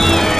Yeah.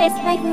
ンアスファルジ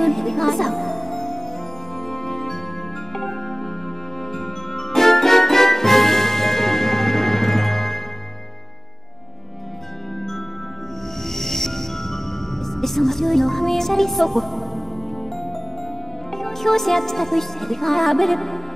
ャンアスカノムリハンバハヨンメサンイラウィのハソル。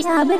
ich habe...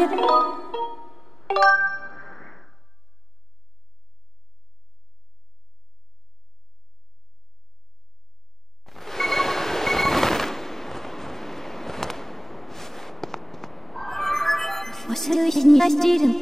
Was Forsche ich nicht jedem,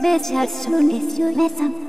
welcher schon ist, besser.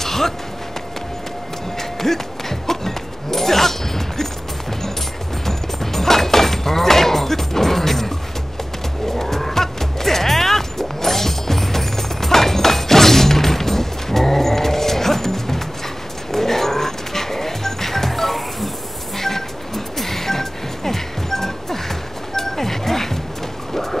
Let's go.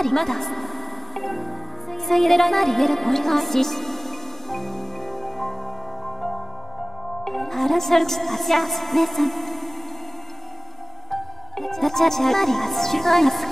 マリマダスサイレラマリエルポリハシスアラシャルチタシャスネサンダチャチャマリアスシュガイス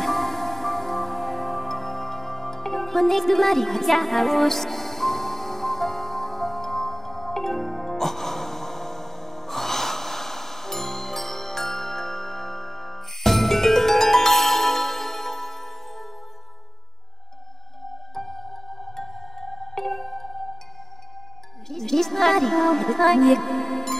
コネクトマリアジ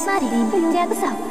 Mari, jaga sawah.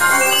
Body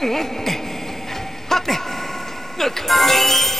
in the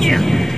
Yeah.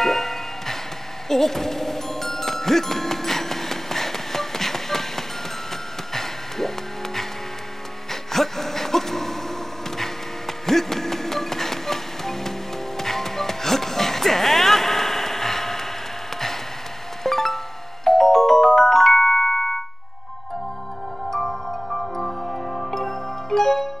は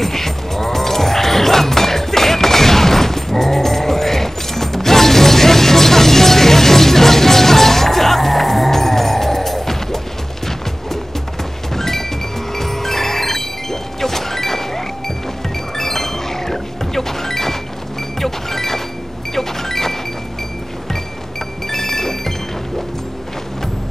Oh.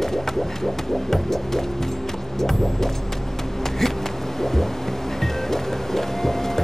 え っ